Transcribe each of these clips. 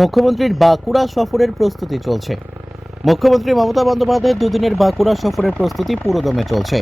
মুখ্যমন্ত্রীর বাঁকুড়া সফরের প্রস্তুতি চলছে। মুখ্যমন্ত্রী মমতা বন্দ্যোপাধ্যায়ের দুদিনের বাঁকুড়া সফরের প্রস্তুতি পুরোদমে চলছে।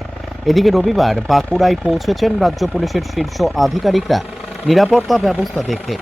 এদিকে রবিবার বাঁকুড়ায় পৌঁছেছেন রাজ্য পুলিশের শীর্ষ আধিকারিকরা নিরাপত্তা ব্যবস্থা দেখতে।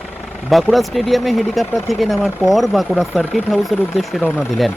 বাঁকুড়া স্টেডিয়ামে হেলিকপ্টার থেকে নামার পর বাঁকুড়া সার্কিট হাউসের উদ্দেশ্যে রওনা দিলেন।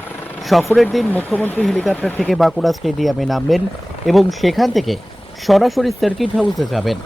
সফরের দিন মুখ্যমন্ত্রী হেলিকপ্টার থেকে বাঁকুড়া স্টেডিয়ামে নামবেন এবং সেখান থেকে সরাসরি সার্কিট হাউসে যাবেন।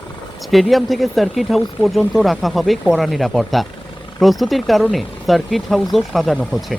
স্টেডিয়াম থেকে সার্কিট হাউস পর্যন্ত রাখা হবে কড়া নিরাপত্তা। প্রস্তুতির কারণে সার্কিট হাউসও সাজানো হচ্ছে।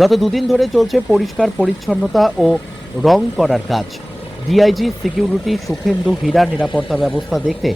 গত দুদিন ধরে চলছে পরিষ্কার পরিচ্ছন্নতা ও রং করার কাজ। ডিআইজি সিকিউরিটি সুখেন্দু হীরা নিরাপত্তা ব্যবস্থা দেখতে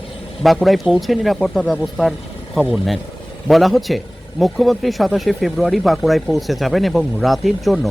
বাঁকুড়ায় পৌঁছে নিরাপত্তা ব্যবস্থার খবর নেন। বলা হচ্ছে, মুখ্যমন্ত্রী সাতাশে ফেব্রুয়ারি বাঁকুড়ায় পৌঁছে যাবেন এবং রাতের জন্য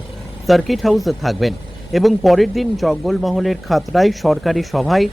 সার্কিট হাউসে থাকবেন এবং পরের দিন জঙ্গলমহলের খাতড়ায় সরকারি সভায়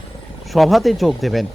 সভাতে যোগ দেবেন।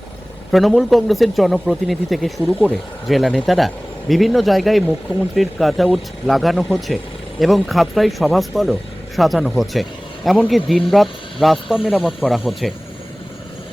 তৃণমূল কংগ্রেসের জনপ্রতিনিধি থেকে শুরু করে জেলা নেতারা বিভিন্ন জায়গায় মুখ্যমন্ত্রীর কাটআউট লাগানো হচ্ছে এবং খাতরাই সভাস্থলও সাজানো হচ্ছে। এমনকি দিনরাত রাস্তা মেরামত করা হচ্ছে।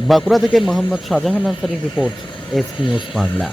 বাঁকুড়া থেকে মোহাম্মদ শাহজাহান আনসারির রিপোর্ট, এস নিউজ বাংলা।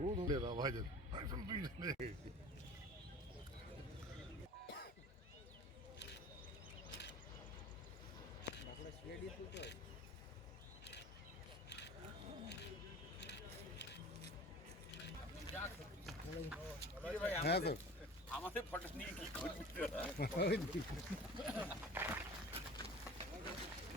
বহুত হলে ভাই এখন তুই জানে হ্যাঁ স্যার আমাদের ফটো নিয়ে কি করবি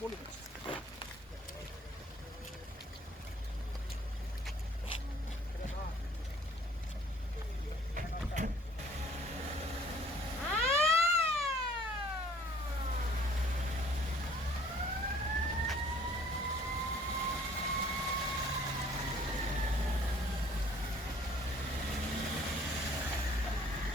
বলুন